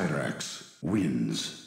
Cyrax wins.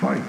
Fight!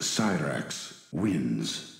Cyrax wins.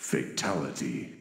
Fatality.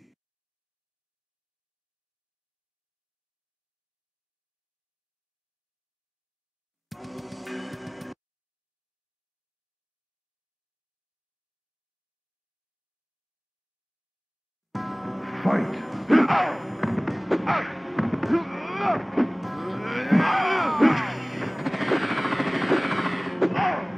Fight!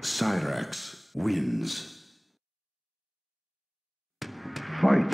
Cyrax wins. Fight!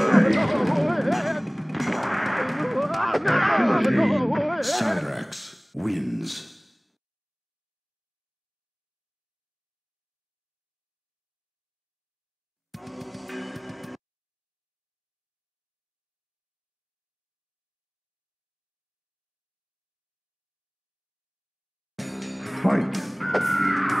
Fight!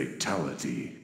Fatality.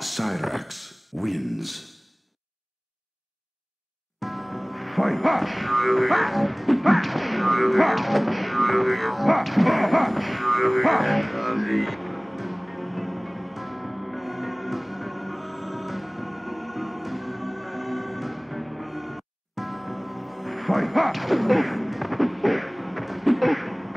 Cyrax wins.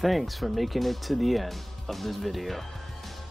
Thanks for making it to the end of this video.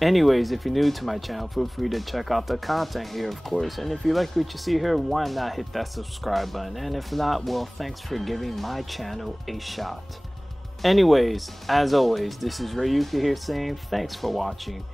Anyways, if you're new to my channel, feel free to check out the content here, of course. And if you like what you see here, why not hit that subscribe button? And if not, well, thanks for giving my channel a shot. Anyways, as always, this is Rayuka here saying thanks for watching.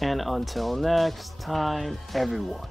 And until next time, everyone,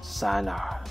sayonara.